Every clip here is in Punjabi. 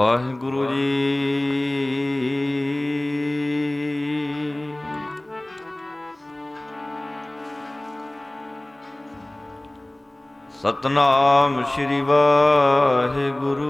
ਵਾਹਿਗੁਰੂ ਜੀ। ਸਤਨਾਮ ਸ੍ਰੀ ਵਾਹਿਗੁਰੂ।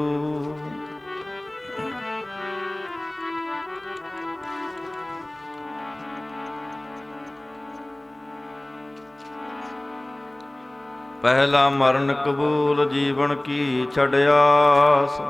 ਪਹਿਲਾ ਮਰਨ ਕਬੂਲ ਜੀਵਨ ਕੀ ਛੜਿਆਸ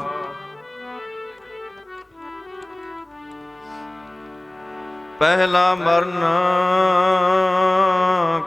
ਪਹਿਲਾ ਮਰਨ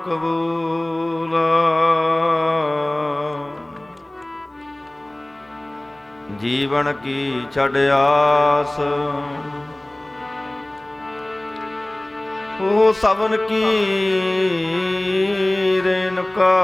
ਕਬੂਲ। ਜੀਵਨ ਕੀ ਛੜ ਆਸ। ਉਹ ਸਭਨ ਕੀ ਰੇਨਕਾ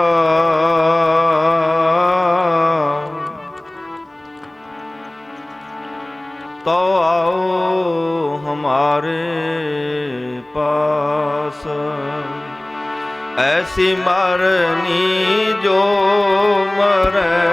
ਐਸੀ ਮਰਨੀ ਜੋ ਮਰੈ।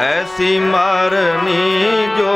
ਐਸੀ ਮਰਨੀ ਜੋ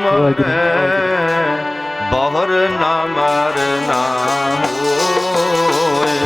ਮਰੈ। ਬਹਰ ਨਾ ਮਰਨਾ ਹੋਏ।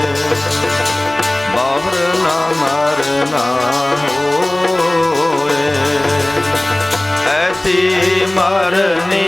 ਬਹਰ ਨਾ ਮਰਨਾ ਹੋਏ। ਐਸੀ ਮਰਨੀ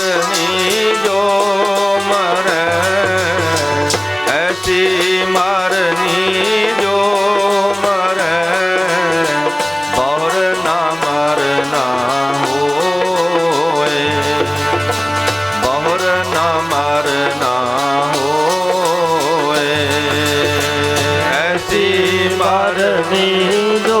ਤੇ ਮਰਨੀ ਜੋ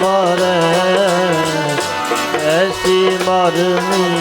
ਮਰੈ। ਐਸੀ ਮਰਨੀ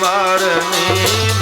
મારની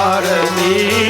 ਐਸੀ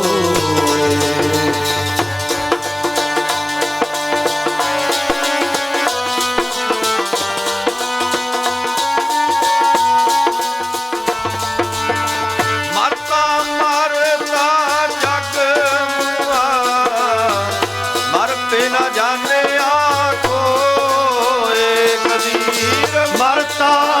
ता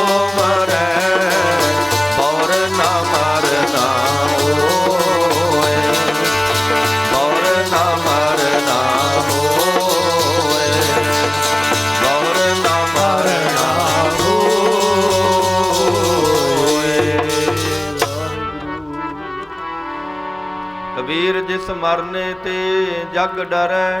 ਕਬੀਰ ਜਿਸ ਮਰਨੇ ਤੇ ਜਗ ਡਰੈ।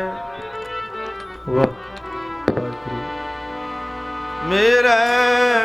ਮੇਰੇ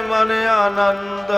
ਮਨ ਆਨੰਦ।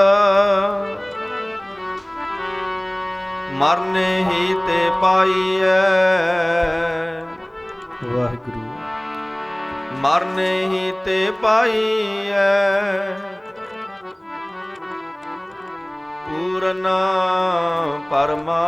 ਮਰਨੇ ਹੀ ਤੇ ਪਾਈਐ। ਵਾਹਿਗੁਰੂ। ਮਰਨੇ ਹੀ ਤੇ ਪਾਈਐ। ਪੂਰਨਾ ਪਰਮਾ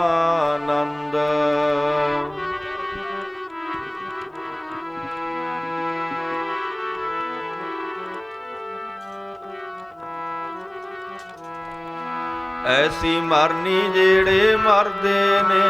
ਐਸੀ ਮਰਨੀ ਜਿਹੜੇ ਮਰਦੇ ਨੇ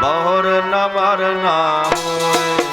ਬਹੁਰ ਨਾ ਮਰਨਾ ਹੋਏ।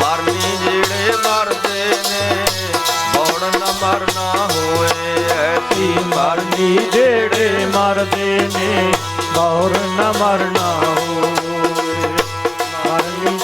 ਮਰਨੀ ਜਿਹੜੇ ਮਰਦੇ ਨੇ ਬਹੁੜ ਨਾ ਮਰਨਾ ਹੋਏ। ਐਸੀ ਮਰਨੀ ਜਿਹੜੇ ਮਰਦੇ ਨੇ ਬਹੁਰ ਨਾ ਮਰਨਾ ਹੋਏ।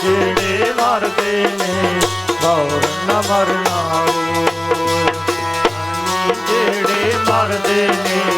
ਜਿਹੜੇ ਮਰਦੇ ਨੇ ਬਹੁਰ ਨਾ ਮਰਨਾ ਹੋਏ। ਜਿਹੜੇ ਮਰਦੇ ਨੇ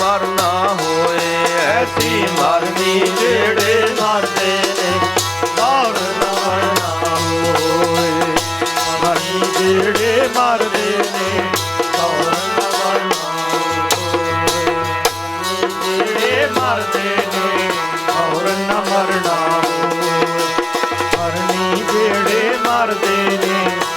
ਮਰਨਾ ਹੋਏ ਐਸੀ ਮਰਨੀ ਜਿਹੜੇ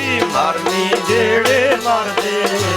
ਅਸੀਂ ਮਰਨੀ ਜਿਹੜੇ ਮਰਦੇ।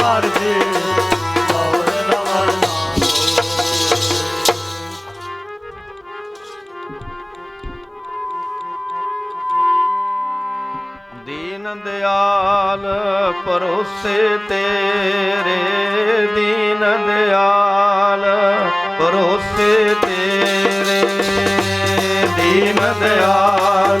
ਦੀਨ ਦਿਆਲ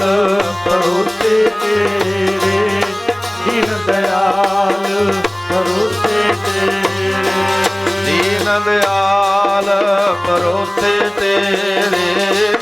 ਪਰੋਤੇ ਤੇਰੇ। ਦੀਨ ਦਿਆਲ ਪਰੋਤੇ ਤੇਰੇ। ਦੀਨ ਦਿਆਲ ਪਰੋਤੇ ਤੇਰੇ।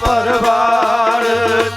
ਪਰਵਾਰ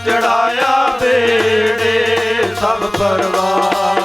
ਚੜਾਇਆ ਬੇੜੇ ਸਭ ਪਰਵਾਰ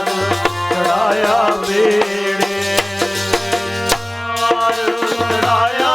ਚੜਾਇਆ ਬੇੜੇ। ਚੜਾਇਆ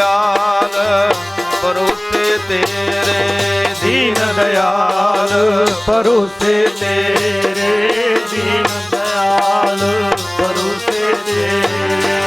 ਦਿਆਲ ਪਰੋਸੇ ਤੇਰੇ ਦੀਨ ਦਿਆਲ ਪਰੋਸੇ ਤੇਰੇ ਦੀਨ ਦਿਆਲ ਪਰੋਸੇ ਤੇਰੇ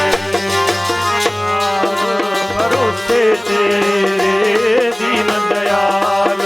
ਪਰੋਸੇ ਤੇਰੇ ਦੀਨ ਦਿਆਲ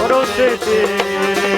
ਪਰੋਸੇ ਤੇਰੇ।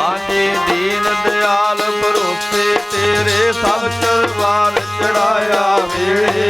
ਆਨੇ ਦੀਨ ਦਿਆਲ ਪਰੋਸੇ ਤੇਰੇ ਸਭ ਚਰਵਾਰ ਚੜਾਇਆ ਵੇਲੇ।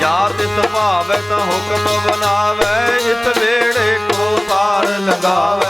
ਜਾਂ ਤਿਸ ਭਾਵੈ ਤਾਂ ਹੁਕਮ ਬਣਾਵੇ ਇਸ ਵੇੜੇ ਕੋ ਪਾਰ ਲਗਾਵੇ